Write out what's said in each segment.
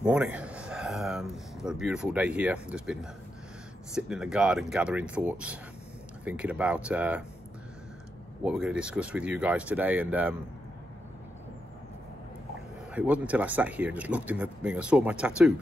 Morning. Um, got a beautiful day here. Just been sitting in the garden gathering thoughts, thinking about uh, what we're going to discuss with you guys today. And um, it wasn't until I sat here and just looked in the thing, I saw my tattoo.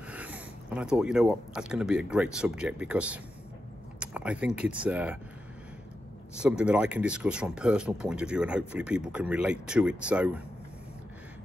And I thought, you know what, that's going to be a great subject because I think it's uh, something that I can discuss from personal point of view and hopefully people can relate to it. So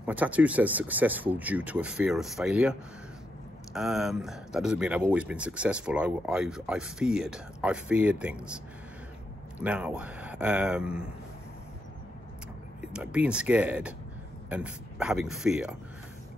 my tattoo says successful due to a fear of failure. Um, that doesn't mean I've always been successful. I, I, I feared, I feared things. Now, um, being scared and having fear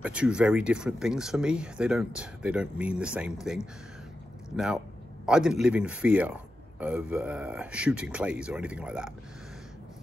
are two very different things for me. They don't, they don't mean the same thing. Now, I didn't live in fear of uh, shooting clays or anything like that.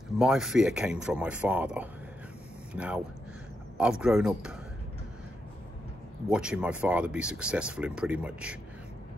My fear came from my father. Now, I've grown up watching my father be successful in pretty much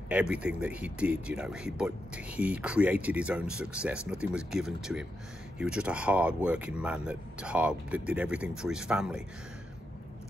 everything that he did, you know, he but he created his own success. Nothing was given to him. He was just a hard working man that hard that did everything for his family.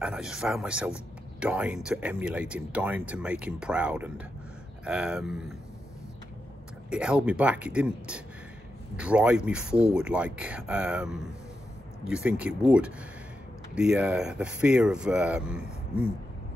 And I just found myself dying to emulate him, dying to make him proud and um, it held me back. It didn't drive me forward like um, you think it would the uh, the fear of um,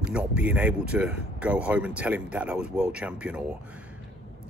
not being able to go home and tell him that I was world champion or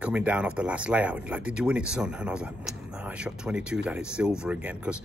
coming down off the last layout and like, did you win it, son? And I was like, no, I shot 22, that is silver again. Because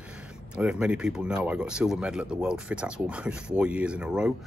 I don't know if many people know, I got silver medal at the World FITASC almost four years in a row.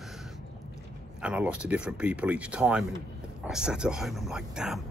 And I lost to different people each time. And I sat at home, I'm like, damn,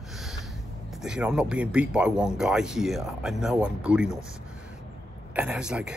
you know, I'm not being beat by one guy here. I know I'm good enough. And I was like,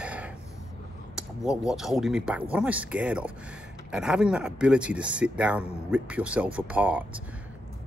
what, what's holding me back? What am I scared of? And having that ability to sit down and rip yourself apart,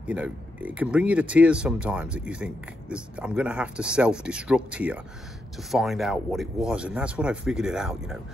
you know, it can bring you to tears sometimes that you think, I'm going to have to self-destruct here to find out what it was. And that's what I figured it out, you know.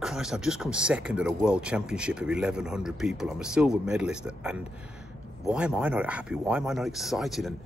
Christ, I've just come second at a world championship of 1,100 people. I'm a silver medalist. And why am I not happy? Why am I not excited? And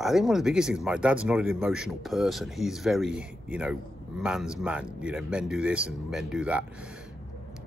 I think one of the biggest things, my dad's not an emotional person. He's very, you know, man's man. You know, men do this and men do that.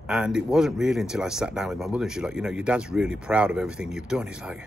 And it wasn't really until I sat down with my mother and she's like, you know, your dad's really proud of everything you've done. He's like,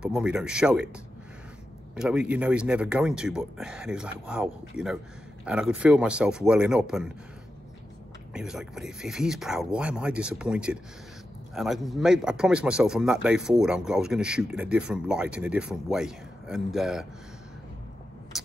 but mum, you don't show it. He's like, well, you know, he's never going to, but, and he was like, wow, you know, and I could feel myself welling up and he was like, but if, if he's proud, why am I disappointed? And I made, I promised myself from that day forward, I'm, i was going to shoot in a different light, in a different way. And uh,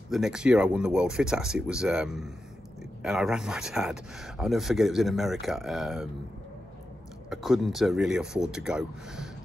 the next year I won the World FITASC. It was, um, and I rang my dad. I'll never forget, it was in America. Um, I couldn't uh, really afford to go.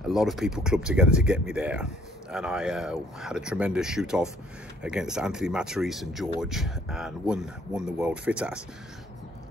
A lot of people clubbed together to get me there. And I uh, had a tremendous shoot off against Anthony Matarese and George and won, won the World FITASC.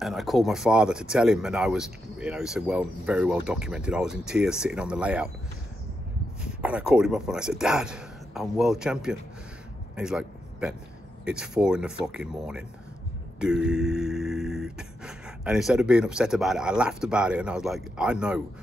And I called my father to tell him, and I was, you know, he said, well, very well documented. I was in tears sitting on the layout. And I called him up and I said, Dad, I'm world champion. And he's like, Ben, it's four in the fucking morning dude. And instead of being upset about it, I laughed about it and I was like, I know,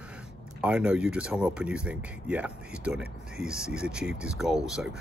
I know you just hung up and you think, yeah, he's done it. He's, he's achieved his goal. So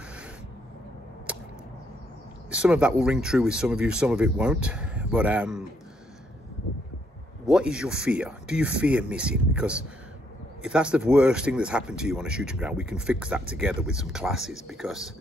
some of that will ring true with some of you, some of it won't. But um, what is your fear? Do you fear missing? Because if that's the worst thing that's happened to you on a shooting ground, we can fix that together with some classes because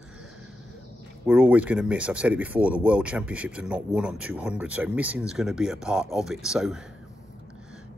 we're always going to miss. I've said it before, the World Championships are not one on 200, so missing is going to be a part of it. So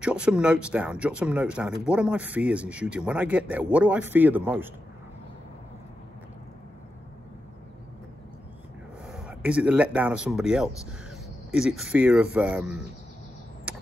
jot some notes down, jot some notes down. What are my fears in shooting? When I get there, what do I fear the most? Is it the letdown of somebody else? Is it fear of um,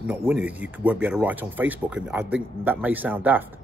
not winning? You won't be able to write on Facebook, and I think that may sound daft.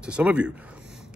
To some of you,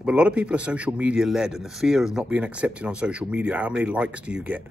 but a lot of people are social media led and the fear of not being accepted on social media. How many likes do you get?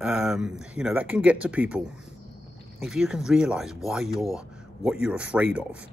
Um, you know, that can get to people. If you can realize why you're, what you're afraid of,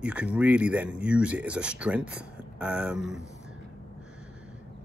you can really then use it as a strength. Um,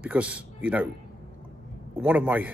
because, you know, one of my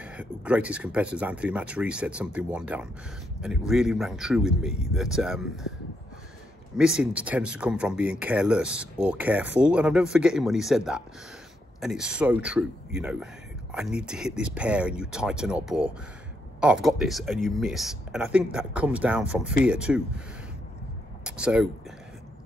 greatest competitors, Anthony Matarese, said something one time, and it really rang true with me that um, missing tends to come from being careless or careful. And I'll never forget him when he said that. And it's so true, you know, I need to hit this pair and you tighten up or oh, I've got this, and you miss. And I think that comes down from fear too. So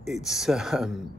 it's, um,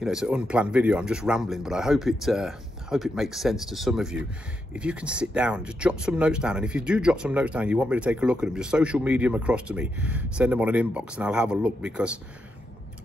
you know, it's an unplanned video. I'm just rambling, but I hope it, uh, hope it makes sense to some of you. If you can sit down, just jot some notes down. And if you do jot some notes down, you want me to take a look at them, just social media across to me, send them on an inbox and I'll have a look because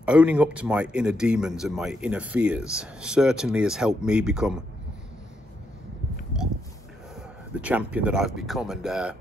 owning up to my inner demons and my inner fears certainly has helped me become the champion that I've become. And uh,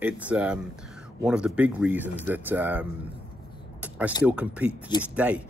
it's um, one of the big reasons that um, I still compete to this day.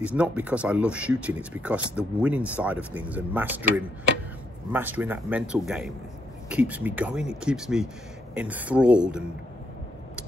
Is not because I love shooting, it's because the winning side of things and mastering mastering that mental game keeps me going, it keeps me enthralled. And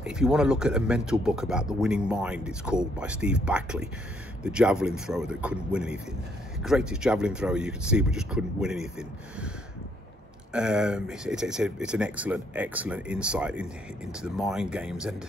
if you want to look at a mental book about the winning mind, it's called by Steve Backley, the javelin thrower that couldn't win anything. Greatest javelin thrower you could see, but just couldn't win anything. Um, it's, it's, a, it's an excellent, excellent insight in, into the mind games and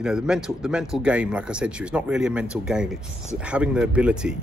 you know the mental the mental game like i said to you it's not really a mental game. It's having the ability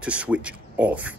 to switch off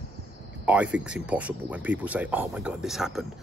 i think is impossible. When people say oh my god this happened.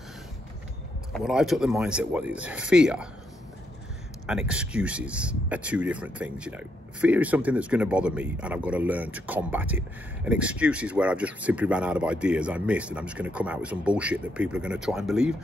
When i took the mindset what is fear and excuses are two different things you know. Fear is something that's going to bother me and i've got to learn to combat it. An excuse is where i've just simply ran out of ideas i missed and i'm just going to come out with some bullshit that people are going to try and believe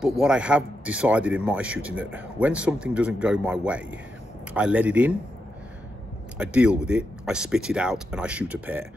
but what I have decided in my shooting that when something doesn't go my way, I let it in, I deal with it, I spit it out, and I shoot a pair.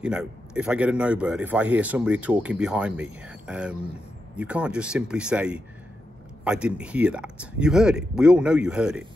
You know, if I get a no bird, if I hear somebody talking behind me, um, you can't just simply say, I didn't hear that. You heard it. We all know you heard it.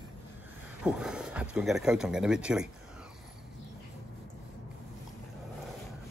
Whew, I have to go and get a coat I'm getting a bit chilly.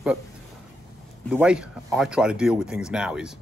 But the way I try to deal with things now is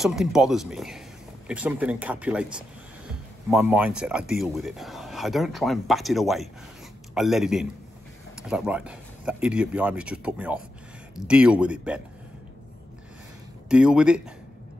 something bothers me, if something encapsulates my mindset, I deal with it. I don't try and bat it away. I let it in. I like, right, that idiot behind me's just put me off. Deal with it, Ben. Deal with it,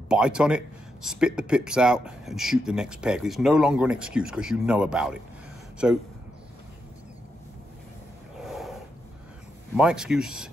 bite on it, spit the pips out, and shoot the next peg. It's no longer an excuse because you know about it. So, my excuse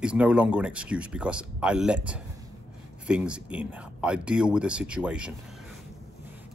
is no longer an excuse because I let things in. I deal with a situation.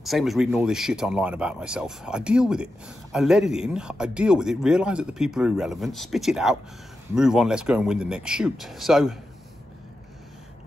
Same as reading all this shit online about myself. I deal with it. I let it in. I deal with it. Realize that the people are irrelevant. Spit it out. Move on. Let's go and win the next shoot. So,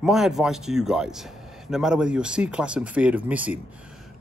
my advice to you guys, no matter whether you're C class and feared of missing,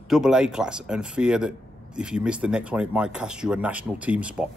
double A class and fear that if you miss the next one, it might cost you a national team spot.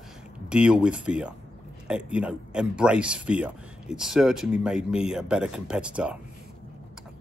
Deal with fear. Eh, you know, embrace fear. It certainly made me a better competitor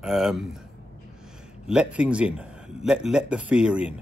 um, let things in. Let let the fear in.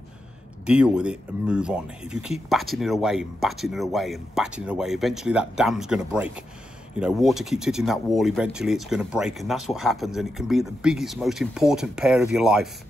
Deal with it and move on. If you keep batting it away and batting it away and batting it away, eventually that dam's going to break. You know, water keeps hitting that wall. Eventually, it's going to break, and that's what happens. And it can be the biggest, most important pair of your life,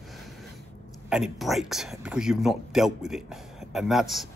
and it breaks because you've not dealt with it. And that's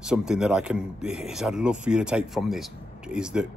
something that I can. Is I'd love for you to take from this is that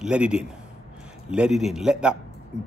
let it in, let it in, let that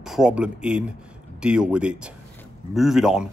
problem in deal with it, move it on,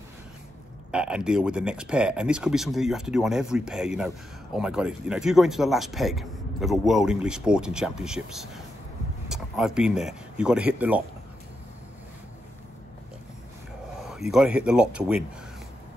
and deal with the next pair. And this could be something that you have to do on every pair. You know, oh my god, if, you know, if you go into the last peg of a World English Sporting Championships, I've been there. You've got to hit the lot. You've got to hit the lot to win.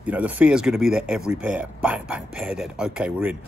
You know, the fear is going to be there every pair. Bang, bang, pair dead. Okay, we're in.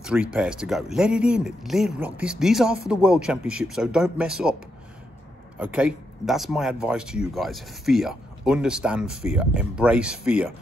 Three pairs to go. Let it in. Let it rock. These, these are for the World Championship, so don't mess up. Okay? That's my advice to you guys. Fear. Understand fear. Embrace fear.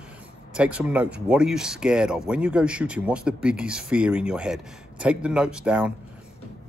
Take some notes. What are you scared of? When you go shooting, what's the biggest fear in your head? Take the notes down.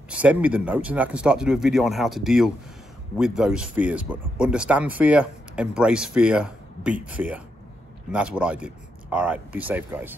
Send me the notes, and I can start to do a video on how to deal with those fears. But understand fear, embrace fear, beat fear. And that's what I did. All right. Be safe, guys.